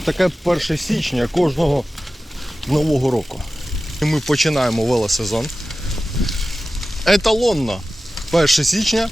Отаке 1 січня кожного нового року. І ми починаємо велосезон. Еталонно 1 січня,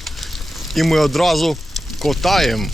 і ми одразу катаємо.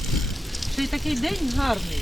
Цей такий день гарний.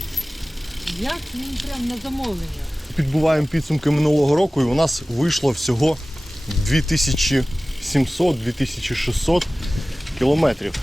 Як він прям на замовлення. Підбиваємо підсумки минулого року, і у нас вийшло всього 2700-2600 кілометрів.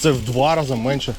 Це в два рази менше,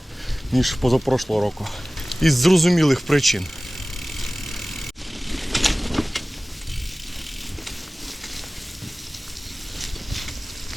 ніж позапрошлого року. Із зрозумілих причин.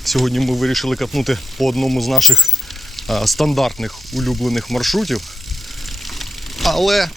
Сьогодні ми вирішили катнути по одному з наших стандартних улюблених маршрутів. Але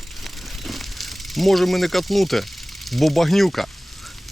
можемо не катнути, бо багнюка.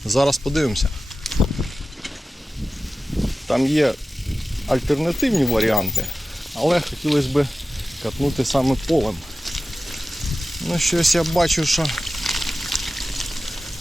Зараз подивимося. Там є альтернативні варіанти, але хотілося б катнути саме полем. Ну, щось я бачу, що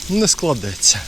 не складеться.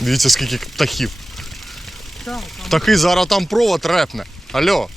Дивіться, скільки птахів. Так, Птахи зараз там провод репне. Алло,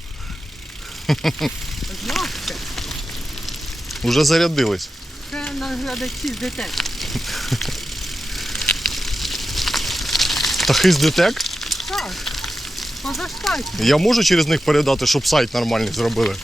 вже зарядились. Це наглядачі з ДТЕК. Птахи з ДТЕК? Позаштатні. Я можу через них передати, щоб сайт нормальний зробили.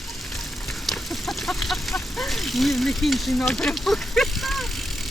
Ні, в них інший напрямок.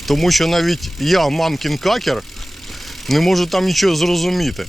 Тому що навіть я, мамкін какер, не можу там нічого зрозуміти.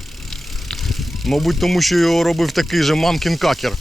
Мабуть, тому що його робив такий же мамкін какер.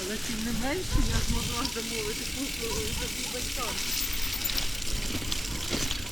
Але тим не менше я зможу вам замовити послугу за свій батькам.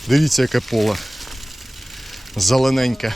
Дивіться, яке поле. Зелененьке.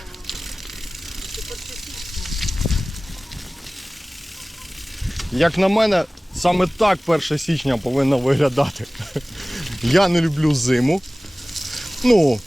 Як на мене, саме так 1 січня повинно виглядати. Я не люблю зиму. Ну,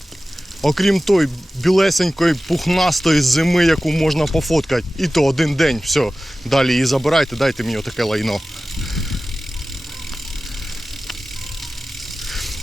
окрім той білесенької пухнастої зими, яку можна пофоткати. І то один день, все. Далі її забирайте, дайте мені отаке лайно.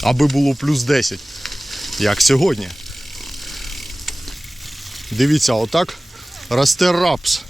Аби було плюс 10 як сьогодні. Дивіться, отак росте рапс.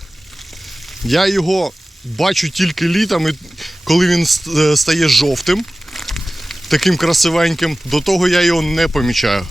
Я його бачу тільки літом, коли він е, стає жовтим, таким красивеньким, до того я його не помічаю.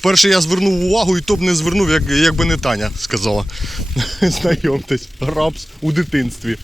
Перше я звернув увагу і то б не звернув, як, якби не Таня сказала. Знайомтесь, рапс у дитинстві.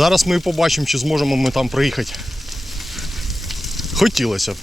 Зараз ми побачимо, чи зможемо ми там проїхати. Хотілося б.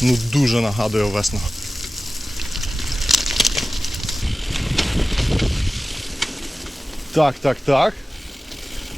Ну дуже нагадує весну. Так, так, так.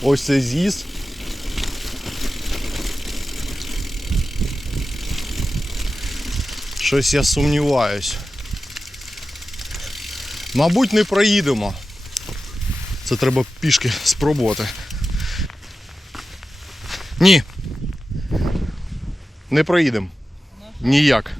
Ось цей з'їзд. Щось я сумніваюсь. Мабуть, не проїдемо. Це треба пішки спробувати. Ні. Не проїдемо. Ніяк.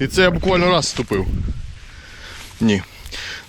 І це я буквально раз ступив. Ні.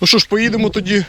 Ну що ж, поїдемо тоді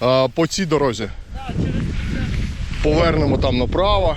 а, по цій дорозі. Повернемо там направо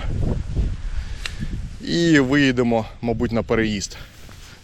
і виїдемо, мабуть, на переїзд.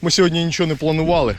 Ми сьогодні нічого не планували.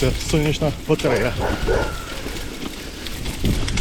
Дивіться, сонячна батарея.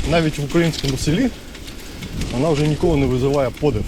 Навіть в українському селі вона вже ніколи не визиває подив.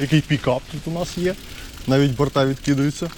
Який пікап тут у нас є. Навіть борта відкидаються.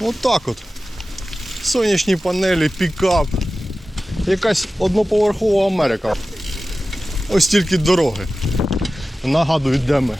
От так от. Сонячні панелі, пікап. Якась одноповерхова Америка. Ось тільки дороги. Нагадують, де ми.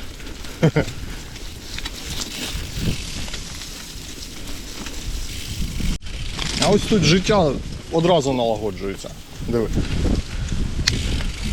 А ось тут життя одразу налагоджується. Диви.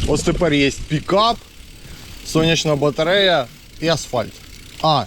Ось тепер є пікап, сонячна батарея і асфальт. А,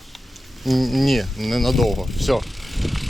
ні, ненадовго. Все.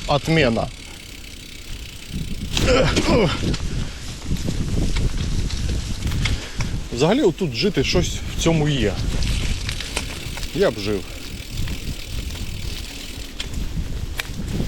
Отмена. Взагалі отут жити щось в цьому є. Я б жив.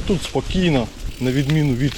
Тут спокійно, на відміну від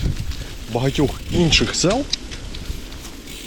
багатьох інших сел.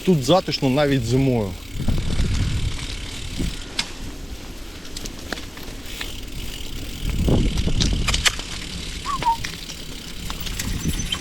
Тут затишно навіть зимою.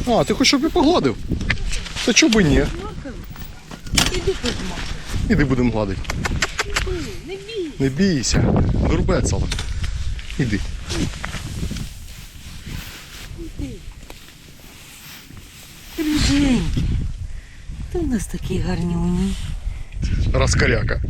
А, ти хочеш, щоб я погладив? Та чого би ні? Іди будемо гладити. Не бій. Не бійся, дурбецала. Іди. Риженький. Ти у нас такий гарнюній. Розкаряка.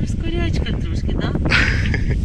Розкорячка трошки, так? Да?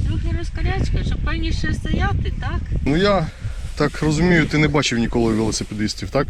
Трохи розкорячка, щоб певніше стояти, так? Ну я так розумію, ти не бачив ніколи велосипедистів, так?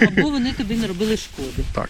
Або вони тобі не робили шкоди. Так.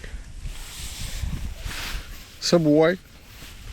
Все бувай.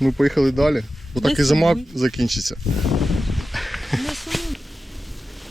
Ми поїхали далі. Бо так і зима закінчиться.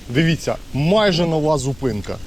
Дивіться, майже нова зупинка.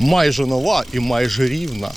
Майже нова і майже рівна.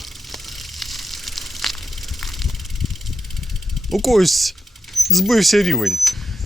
У когось збився рівень.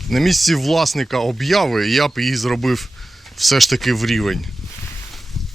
На місці власника обяви я б її зробив все ж таки в рівень.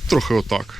Трохи отак.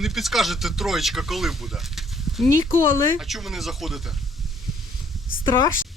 Ви не підскажете троєчка, коли буде. Ніколи. А чому ви не заходите? Страшно.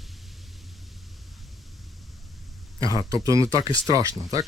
Ага, тобто не так і страшно, так?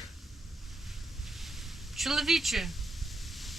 Чоловіче,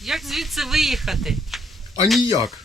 як звідси виїхати? А ніяк.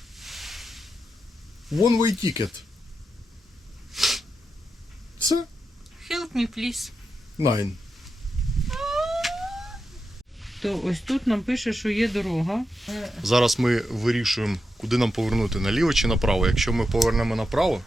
One way ticket. Все? Help me, please. Nine. То ось тут нам пише, що є дорога. Зараз ми вирішуємо, куди нам повернути наліво чи направо. Якщо ми повернемо направо,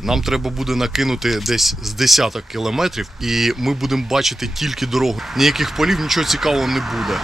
нам треба буде накинути десь з десяток кілометрів, і ми будемо бачити тільки дорогу. Ніяких полів, нічого цікавого не буде.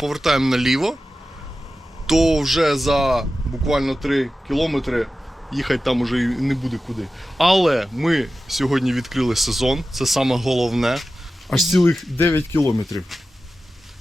Повертаємо наліво, то вже за буквально 3 кілометри їхати там уже не буде куди. Але ми сьогодні відкрили сезон, це саме головне. Аж цілих 9 кілометрів.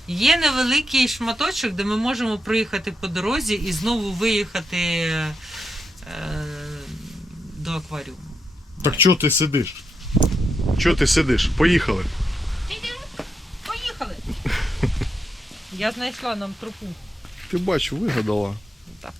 Є невеликий шматочок, де ми можемо проїхати по дорозі і знову виїхати е, до акваріуму. Так чого ти сидиш? Чого ти сидиш? Поїхали. Поїхали! Я знайшла нам тропу. Ти бачу, вигадала. Так.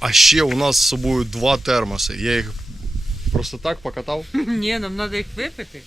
А ще у нас з собою два термоси. Я їх просто так покатав Ні, нам треба їх випити.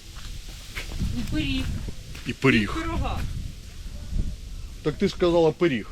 І пиріг. і пиріг. Пирога. Так ти ж сказала пиріг.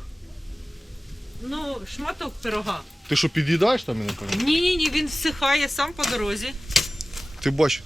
Ну, шматок пирога. Ти що під'їдаєш там, я не пам'ятаю? Ні, ні, ні, він всихає сам по дорозі. Ти бачиш.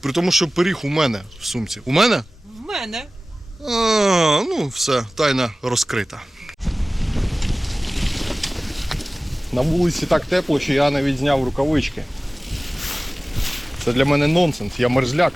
При тому, що пиріг у мене в сумці. У мене? В мене. А, ну все, тайна розкрита. На вулиці так тепло, що я навіть зняв рукавички. Це для мене нонсенс, я мерзляк.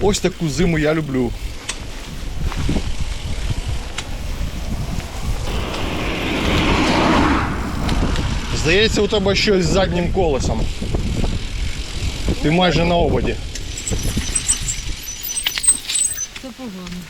Ось таку зиму я люблю. Здається, у тебе щось з заднім колесом. Ти майже на ободі. погано.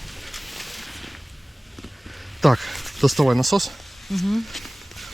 Так, доставай насос. Угу.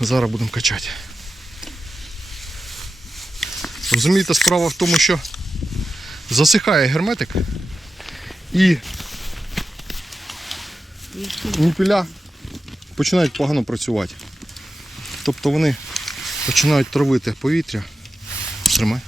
Зараз будемо качати. Розумієте, справа в тому, що засихає герметик і ніпіля починають погано працювати. Тобто вони починають травити повітря. Тримай.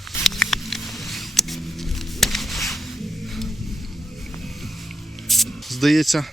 Здається,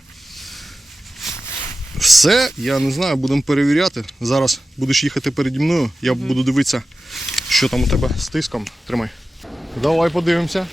все, я не знаю, будемо перевіряти. Зараз будеш їхати переді мною, я буду дивитися, що там у тебе з тиском. Тримай. Давай подивимося.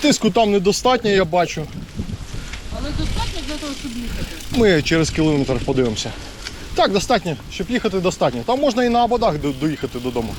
Тиску там недостатньо, я бачу. Але достатньо для того, щоб їхати. Ми через кілометр подивимося. Так, достатньо, щоб їхати достатньо. Там можна і на ободах до- доїхати додому.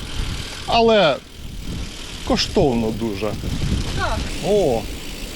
Але коштовно дуже. Так. О,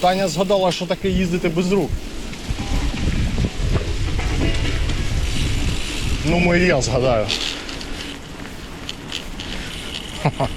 Таня згадала, що таке їздити без рук. Ну, ми і я згадаю.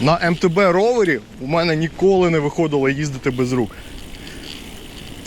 На МТБ ровері у мене ніколи не виходило їздити без рук.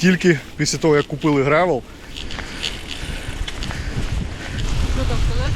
Тільки після того, як купили гревел, Що там колеса?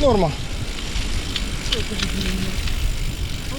норма. Ой,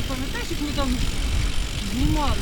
пам'ятаєш, як ми там знімали?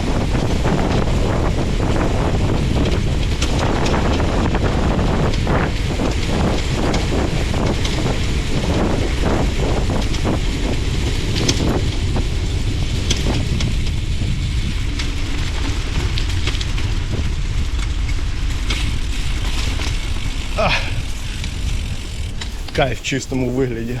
Кайф в чистому вигляді.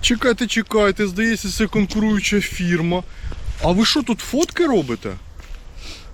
Чекайте, чекайте, здається, це конкуруюча фірма. А ви що тут фотки робите?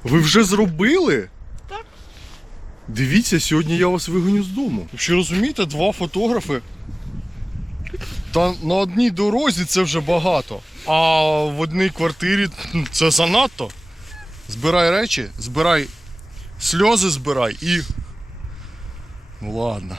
Ви вже зробили? Так. Дивіться, сьогодні я вас вигоню з дому. Якщо розумієте, два фотографи. Та на одній дорозі це вже багато. А в одній квартирі це занадто. Збирай речі, збирай сльози збирай і. Ну ладно.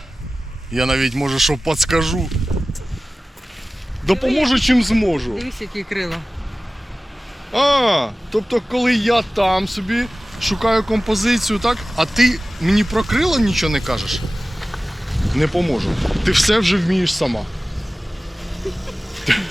Я навіть може що подскажу. Допоможу чим зможу. Дивись, які крила. А, тобто, коли я там собі шукаю композицію, так? А ти мені про крила нічого не кажеш? Не поможу. Ти все вже вмієш сама.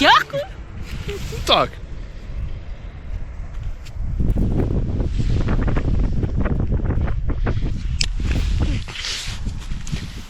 Дякую. Так.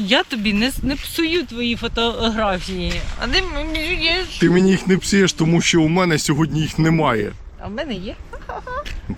Я тобі не, не псую твої фотографії. А ти мені. Ти мені їх не псуєш, тому що у мене сьогодні їх немає. А в мене є.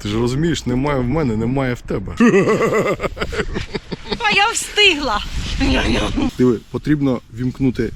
Ти ж розумієш, немає в мене, немає в тебе. А я встигла. Диви, потрібно вімкнути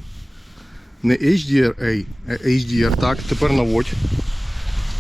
не HDR, а HDR. Так, тепер наводь.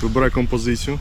Вибирай композицію.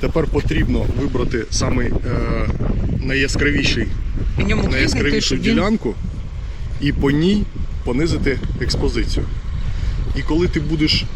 Тепер потрібно вибрати самий е, найяскравіший, найяскравішу ділянку і по ній понизити експозицію. І коли ти будеш е,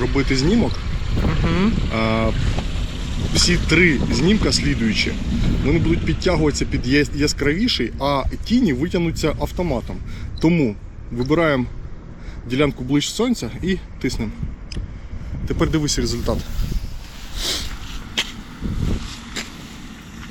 робити знімок, е, всі три знімка слідуючі, вони будуть підтягуватися під яскравіший, а тіні витягнуться автоматом. Тому вибираємо ділянку ближче сонця і тиснемо. Тепер дивись результат.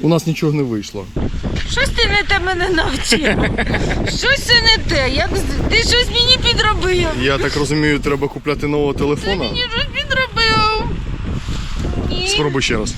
У нас нічого не вийшло. Щось ти не те мене навчив. Щось це не те. Як... Ти щось мені підробив. Я так розумію, треба купляти нового Ти телефона. мені щось підробив. Ні. Спробуй ще раз.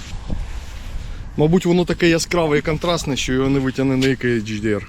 Мабуть, воно таке яскраве і контрастне, що його не витягне на який HDR.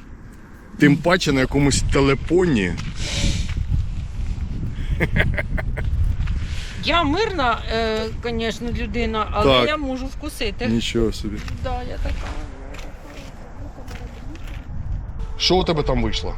Тим паче на якомусь телефоні. Я мирна, звісно, людина, але Так. я можу вкусити. Нічого собі. Да, я така. Що у тебе там вийшло?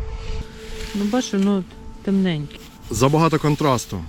Ну бачу, ну темненький. Забагато контрасту.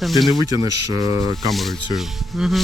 Це Ти не витягнеш е, камерою цією. Угу.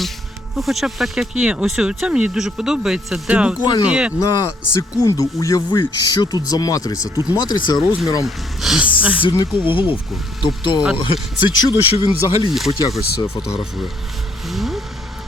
Ну, хоча б так, як є. Ось ця мені дуже подобається. Ти Да, буквально тут є... на секунду уяви, що тут за матриця. Тут матриця розміром із сірникову головку. Тобто це чудо, що він взагалі хоч якось е, фотографує.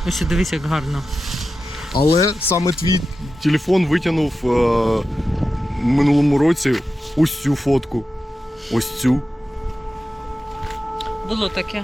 Ось дивись, як гарно. Але саме твій телефон витягнув е, в минулому році ось цю фотку. Ось цю. Було таке.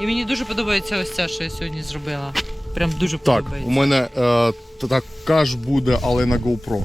І мені дуже подобається ось ця, що я сьогодні зробила. Прям дуже Так, подобається. у мене е, така ж буде, але на GoPro.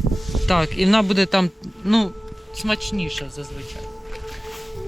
Так, і вона буде там, ну, смачніша зазвичай.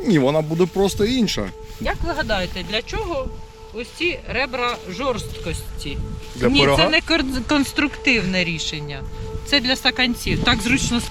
Ні, вона буде просто інша. Як ви гадаєте, для чого ось ці ребра жорсткості? Для Ні, пирога? це не кон- конструктивне рішення. Це для стаканців. Так зручно. с-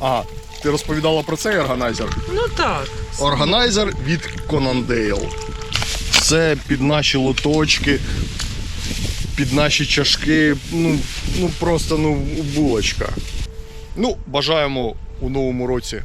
Ага, ти розповідала про цей органайзер? Ну так. Органайзер від Conandale. Це під наші лоточки, під наші чашки. Ну, ну просто ну, булочка. Ну, бажаємо у новому році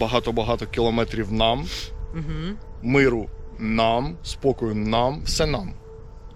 багато-багато кілометрів нам, Угу. миру нам, спокою нам, все нам.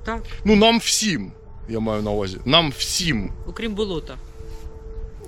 Так. Ну, нам всім, я маю на увазі. Нам всім. Окрім болота.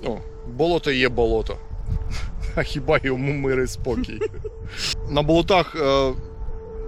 О, болото є болото. А хіба йому мир і спокій? На болотах, е,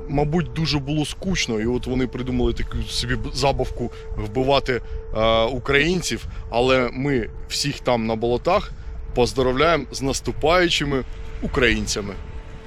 мабуть, дуже було скучно, і от вони придумали таку собі забавку вбивати е, українців. Але ми всіх там на болотах поздоровляємо з наступаючими українцями.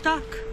Так.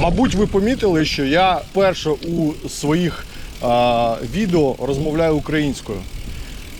Мабуть, ви помітили, що я вперше у своїх а, відео розмовляю українською.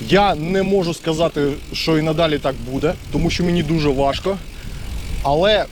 Я не можу сказати, що і надалі так буде, тому що мені дуже важко. Але,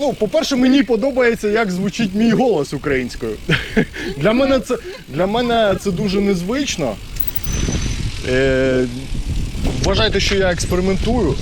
ну, по-перше, мені подобається, як звучить мій голос українською. Для мене це, для мене це дуже незвично. Е, вважайте, що я експериментую.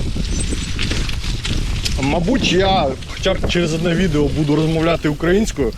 Мабуть, я хоча б через одне відео буду розмовляти українською.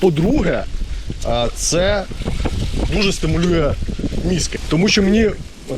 По-друге, це дуже стимулює мізки, тому що мені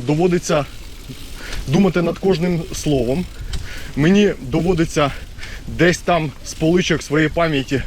доводиться думати над кожним словом. Мені доводиться десь там з поличок своєї пам'яті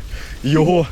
його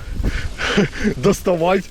доставати,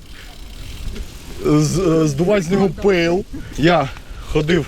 здувати з нього пил. Я ходив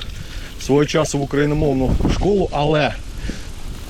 свого часу в україномовну школу, але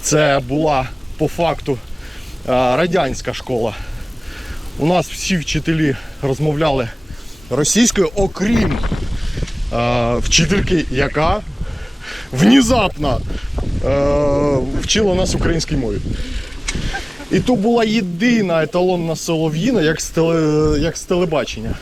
це була по факту радянська школа. У нас всі вчителі розмовляли російською, окрім е, вчительки, яка внезапно е, вчила нас українській мові. І то була єдина еталонна солов'їна, як з, теле, як з телебачення,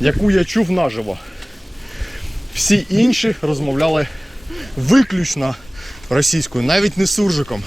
яку я чув наживо. Всі інші розмовляли виключно російською, навіть не суржиком.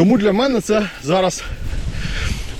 Тому для мене це зараз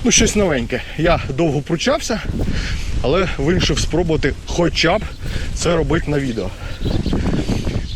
ну, щось новеньке. Я довго пручався, але вирішив спробувати хоча б це робити на відео.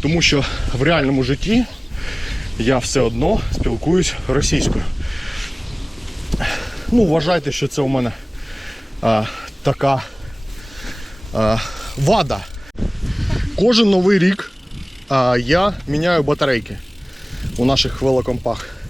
Тому що в реальному житті я все одно спілкуюсь російською. Ну, вважайте, що це у мене а, така а, вада. Кожен новий рік а, я міняю батарейки у наших велокомпах.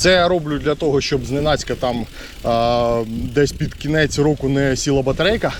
Це я роблю для того, щоб зненацька там а, десь під кінець року не сіла батарейка,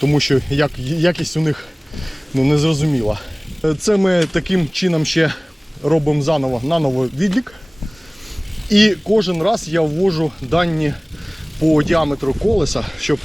тому що як, якість у них ну, не зрозуміла. Це ми таким чином ще робимо заново наново відлік. І кожен раз я ввожу дані по діаметру колеса, щоб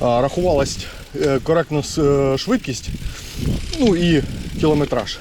рахувалась е, коректно е, швидкість, ну і кілометраж.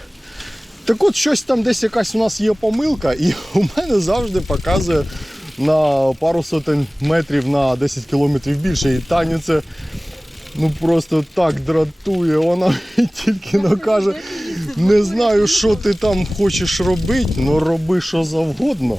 Так от щось там десь якась у нас є помилка, і у мене завжди показує на пару сотень метрів на 10 кілометрів більше. І Таню це ну просто так дратує. Вона тільки каже, не знаю, що ти там хочеш робити, але роби що завгодно.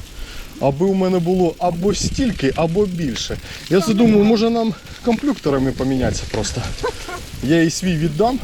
Аби у мене було або стільки, або більше. Я це думаю, може нам комплюкторами помінятися просто. Я їй свій віддам.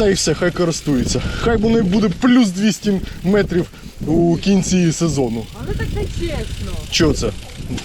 Та і все, хай користується. Хай вони буде плюс 200 метрів у кінці сезону. Але так не чесно. Що це?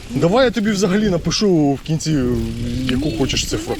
Давай я тобі взагалі напишу в кінці, яку хочеш цифру.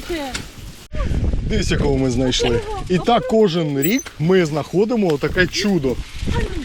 Дивись, якого ми знайшли. І так кожен рік ми знаходимо таке чудо.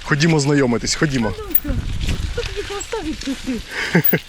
Ходімо знайомитись, ходімо. Відпустив?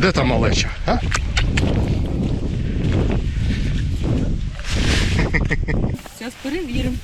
Де та малеча? А? Зараз перевіримо.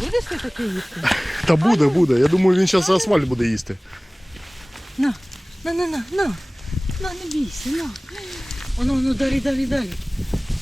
Будеш ти таке їсти? Та буде, буде. Я думаю, він зараз асфальт буде їсти. На, на, на, на, на. На, не бійся, на. Оно, ну далі, далі, далі.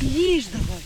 Їж давай.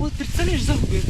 От, представляєш, загубив.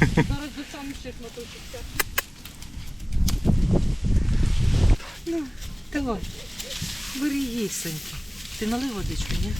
Зараз до самого ще шматочок. На, давай. Бери їсеньки. Ти налив водичку, ні?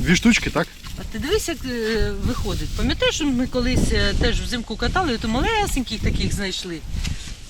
Дві штучки, так? А ти дивись, як е, виходить. Пам'ятаєш, що ми колись е, теж взимку катали, то малесеньких таких знайшли.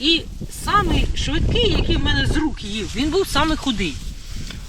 І самий швидкий, який в мене з рук їв, він був самий худий.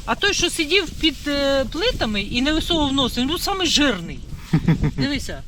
А той, що сидів під е, плитами і не висовував нос, він був самий жирний. Дивися,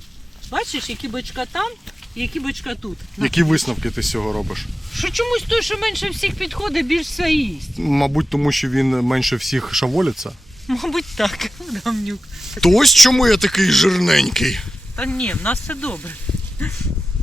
бачиш, які бочка там і які бочка тут. Які висновки ти з цього робиш? Що чомусь той, що менше всіх підходить, більш все їсть. Мабуть, тому що він менше всіх шаволиться. Мабуть, так, гамнюк. То ось чому я такий жирненький. Та ні, в нас все добре.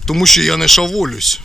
Тому що я не шаволюсь.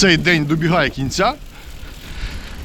Цей день добігає кінця.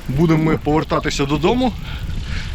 Будемо ми повертатися додому.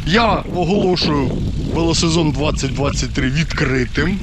Я оголошую велосезон 2023 відкритим.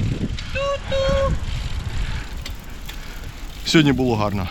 Сьогодні було гарно.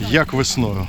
Як весною.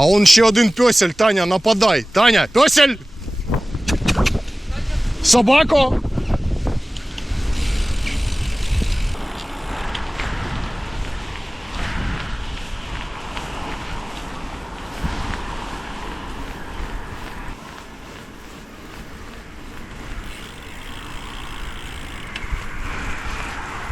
А он ще один песель, Таня, нападай. Таня, песель! Собако!